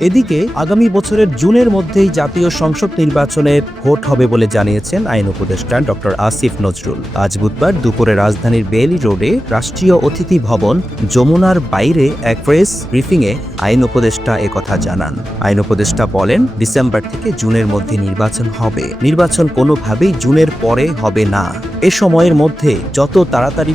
এদিকে আগামী বছরের জুনের মধ্যেই জাতীয় সংসদ নির্বাচনে ভোট হবে বলে জানিয়েছেন আইন উপদেষ্টা ডক্টর আসিফ নজরুল। আজ বুধবার দুপুরে রাজধানীর বেইলি রোডে রাষ্ট্রীয় অতিথি ভবন যমুনার বাইরে এক প্রেস ব্রিফিংয়ে আইন উপদেষ্টা একথা জানান। আইন উপদেষ্টা বলেন, ডিসেম্বর থেকে জুনের মধ্যে নির্বাচন হবে। নির্বাচন কোনোভাবেই জুনের পরে হবে না। এ সময়ের মধ্যে যত তাড়াতাড়ি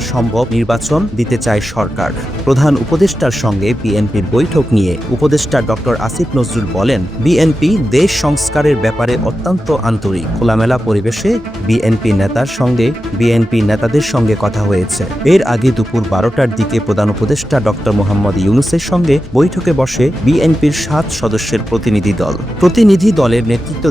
সম্ভব নির্বাচন দিতে চায় সরকার। প্রধান উপদেষ্টার সঙ্গে বিএনপির বৈঠক নিয়ে উপদেষ্টা ডক্টর আসিফ নজরুল বলেন, বিএনপি দেশ সংস্কারের ব্যাপারে অত্যন্ত আন্তরিক। খোলামেলা পরিবেশে বিএনপি নেতার সঙ্গে, বিএনপি নেতাদের সঙ্গে কথা হয়েছে। এর আগে দুপুর বারোটার দিকে প্রধান উপদেষ্টা ডক্টর মোহাম্মদ ইউনুসের সঙ্গে বৈঠকে বসে বিএনপির সাত সদস্যের প্রতিনিধি দল। প্রতিনিধি দলের নেতৃত্ব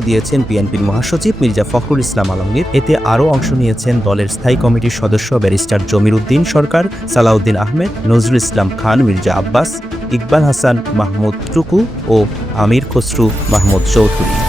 দিয়েছেন বিএনপির মহাসচিব মির্জা ফখরুল ইসলাম আলমগীর। এতে আরও অংশ নিয়েছেন দলের স্থায়ী কমিটির সদস্য ব্যারিস্টার জমির উদ্দিন সরকার, সালাউদ্দিন আহমেদ, নজরুল ইসলাম খান মির্জা আব্বাস ইকবাল হাসান মাহমুদ টুকু ও আমির খসরু মাহমুদ চৌধুরী।